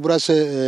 Burası e,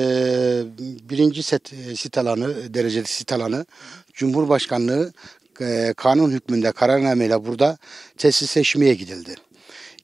birinci set, e, sit alanı, dereceli sit alanı. Cumhurbaşkanlığı e, kanun hükmünde kararnameyle burada tesisleşmeye gidildi.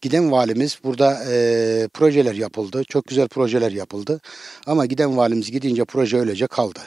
Giden valimiz burada e, projeler yapıldı. Çok güzel projeler yapıldı. Ama giden valimiz gidince proje öylece kaldı.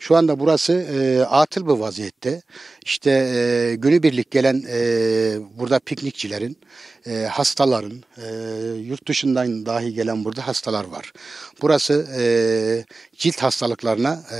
Şu anda burası e, atıl bir vaziyette. İşte e, günübirlik gelen e, burada piknikçilerin, e, hastaların, e, yurt dışından dahi gelen burada hastalar var. Burası e, cilt hastalıklarına e,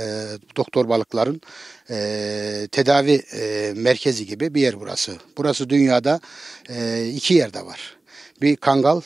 doktor balıkların e, tedavi e, merkezi gibi bir yer burası. Burası dünyada e, iki yerde var. Bir Kangal,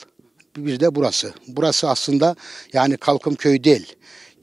bir de burası. Burası aslında yani Kalkım Köyü değil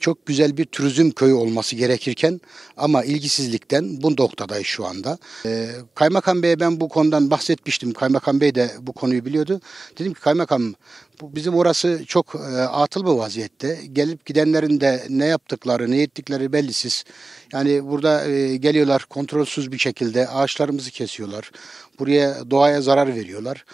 çok güzel bir turizm köyü olması gerekirken ama ilgisizlikten bu noktadayız şu anda. Ee, Kaymakam Bey'e ben bu konudan bahsetmiştim. Kaymakam Bey de bu konuyu biliyordu. Dedim ki Kaymakam bizim orası çok e, atıl bir vaziyette. Gelip gidenlerin de ne yaptıkları, ne ettikleri bellisiz. Yani burada e, geliyorlar kontrolsüz bir şekilde ağaçlarımızı kesiyorlar. Buraya doğaya zarar veriyorlar.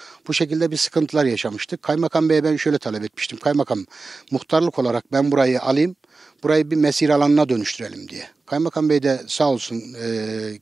Bu şekilde bir sıkıntılar yaşamıştık. Kaymakam Bey'e ben şöyle talep etmiştim. Kaymakam muhtarlık olarak ben burayı alayım burayı bir mesire alanına dönüştürelim diye. Kaymakam Bey de sağ olsun e,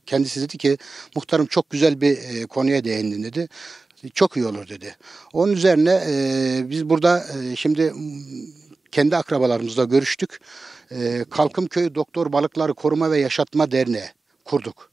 kendisi dedi ki muhtarım çok güzel bir e, konuya değindin dedi. Çok iyi olur dedi. Onun üzerine e, biz burada şimdi kendi akrabalarımızla görüştük. E, Kalkım Köyü Doktor Balıkları Koruma ve Yaşatma Derneği kurduk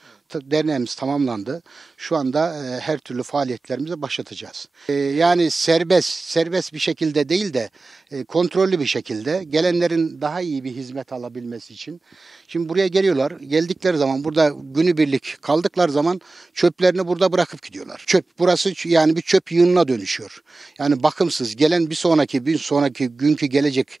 derneğimiz tamamlandı. Şu anda e, her türlü faaliyetlerimizi başlatacağız. E, yani serbest, serbest bir şekilde değil de e, kontrollü bir şekilde gelenlerin daha iyi bir hizmet alabilmesi için. Şimdi buraya geliyorlar. Geldikleri zaman burada günübirlik kaldıkları zaman çöplerini burada bırakıp gidiyorlar. Çöp burası yani bir çöp yığınına dönüşüyor. Yani bakımsız gelen bir sonraki bir sonraki günkü gelecek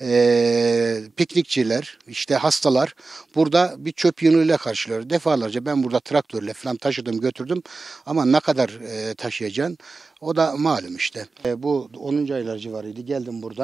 e, piknikçiler işte hastalar burada bir çöp yığınıyla karşılıyor. Defalarca ben burada traktörle falan taşıdım götürdüm ama ne kadar e, taşıyacaksın o da malum işte. E, bu 10. aylar civarıydı. Geldim burada.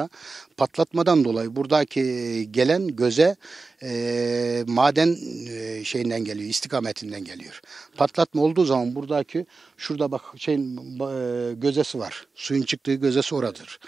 Patlatmadan dolayı buradaki gelen göze e, maden e, şeyinden geliyor, istikametinden geliyor. Patlatma olduğu zaman buradaki şurada bak şeyin e, gözesi var. Suyun çıktığı gözesi oradır.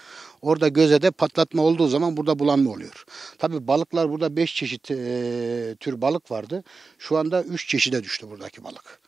Orada gözede patlatma olduğu zaman burada bulanma oluyor. Tabii balıklar burada 5 çeşit e, tür balık vardı. Şu anda 3 çeşide düştü buradaki balık.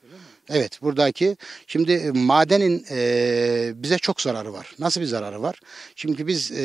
Evet buradaki şimdi e, madenin e, bize çok zararı var. Nasıl bir zararı var? Çünkü biz e,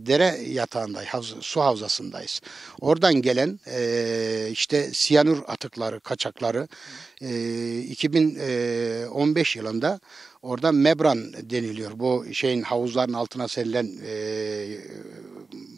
dere yatağındayız, havz, su havzasındayız. Oradan gelen e, işte siyanür atıkları, kaçakları e, 2015 yılında orada membran deniliyor. Bu şeyin havuzların altına serilen e,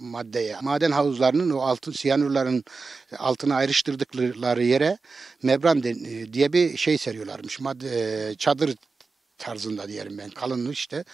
maddeye. Maden havuzlarının o altın siyanürlerin altına ayrıştırdıkları yere membran diye bir şey seriyorlarmış. Madde, e, çadır tarzında diyelim ben kalınlığı işte.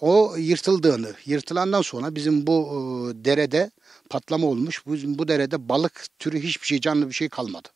O yırtıldığını, yırtılandan sonra bizim bu e, derede patlama olmuş. Bizim bu derede balık türü hiçbir şey canlı bir şey kalmadı.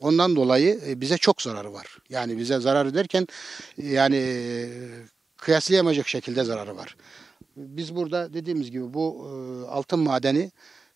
Ondan dolayı e, bize çok zararı var. Yani bize zarar ederken yani kıyaslayamayacak şekilde zararı var. Biz burada dediğimiz gibi bu altın madeni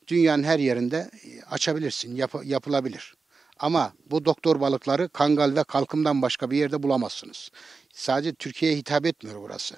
dünyanın her yerinde açabilirsin, yap, yapılabilir. Ama bu doktor balıkları Kangal ve Kalkım'dan başka bir yerde bulamazsınız. Sadece Türkiye'ye hitap etmiyor burası.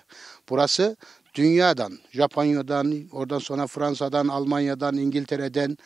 Burası dünyadan, Japonya'dan, oradan sonra Fransa'dan, Almanya'dan, İngiltere'den,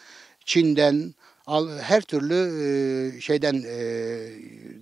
Çin'den, her türlü şeyden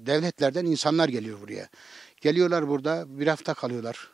devletlerden insanlar geliyor buraya. Geliyorlar burada bir hafta kalıyorlar.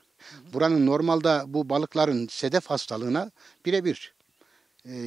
Buranın normalde bu balıkların sedef hastalığına birebir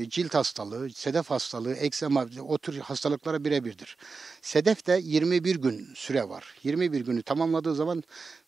cilt hastalığı, sedef hastalığı, eksema o tür hastalıklara birebirdir. Sedef de 21 gün süre var. 21 günü tamamladığı zaman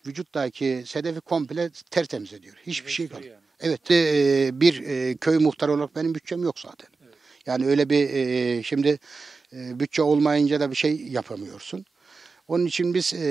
vücuttaki sedefi komple tertemiz ediyor. Hiçbir şey kalmıyor. Yani. Evet bir köy muhtarı olarak benim bütçem yok zaten. Yani öyle bir e, şimdi e, bütçe olmayınca da bir şey yapamıyorsun. Onun için biz e,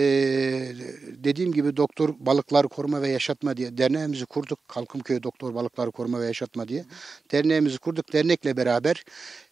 dediğim gibi Doktor Balıklar Koruma ve Yaşatma diye derneğimizi kurduk. Kalkımköy Doktor Balıklar Koruma ve Yaşatma diye. Derneğimizi kurduk. Dernekle beraber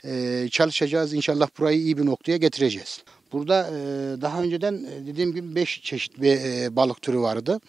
e, çalışacağız. İnşallah burayı iyi bir noktaya getireceğiz. Burada e, daha önceden e, dediğim gibi 5 çeşit bir e, balık türü vardı.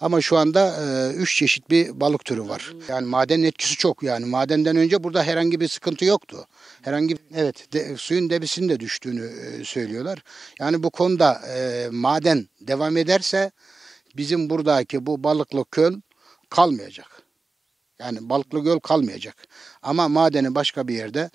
Ama şu anda 3 çeşit bir balık türü var. Yani madenin etkisi çok yani. Madenden önce burada herhangi bir sıkıntı yoktu. Herhangi evet de, suyun debisinin de düştüğünü söylüyorlar. Yani bu konuda maden devam ederse bizim buradaki bu balıklı köl kalmayacak. Yani balıklı göl kalmayacak. Ama madeni başka bir yerde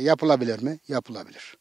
yapılabilir mi? Yapılabilir.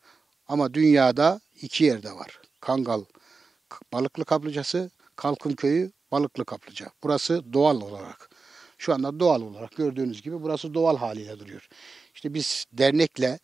Ama dünyada iki yerde var. Kangal balıklı kaplıcası, Kalkın köyü balıklı kaplıca. Burası doğal olarak. Şu anda doğal olarak gördüğünüz gibi burası doğal haliyle duruyor. İşte biz dernekle,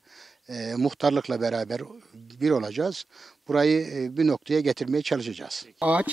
e, muhtarlıkla beraber bir olacağız. Burayı e, bir noktaya getirmeye çalışacağız. Ağaç,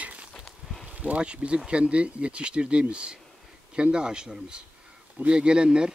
bu ağaç bizim kendi yetiştirdiğimiz, kendi ağaçlarımız. Buraya gelenler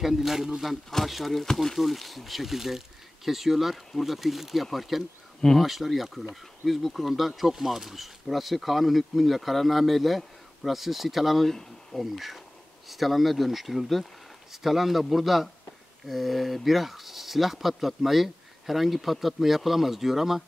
kendileri buradan ağaçları kontrollüsüz bir şekilde kesiyorlar. Burada piknik yaparken bu ağaçları yakıyorlar. Biz bu konuda çok mağduruz. Burası kanun hükmüyle, kararnameyle burası sit alanı olmuş. Sit alanına dönüştürüldü. Sit alan da burada e, bir silah patlatmayı herhangi patlatma yapılamaz diyor ama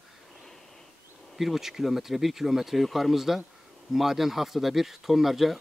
bir buçuk kilometre, bir kilometre yukarımızda maden haftada bir tonlarca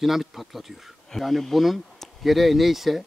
dinamit patlatıyor. Yani bunun gereği neyse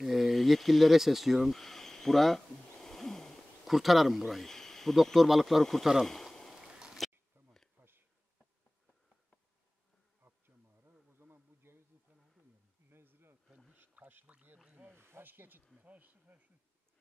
e, yetkililere sesliyorum. Bura kurtararım burayı. Bu doktor balıkları kurtaralım.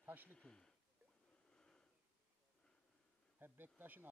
Taşlı köyü. Hep Bektaş'ın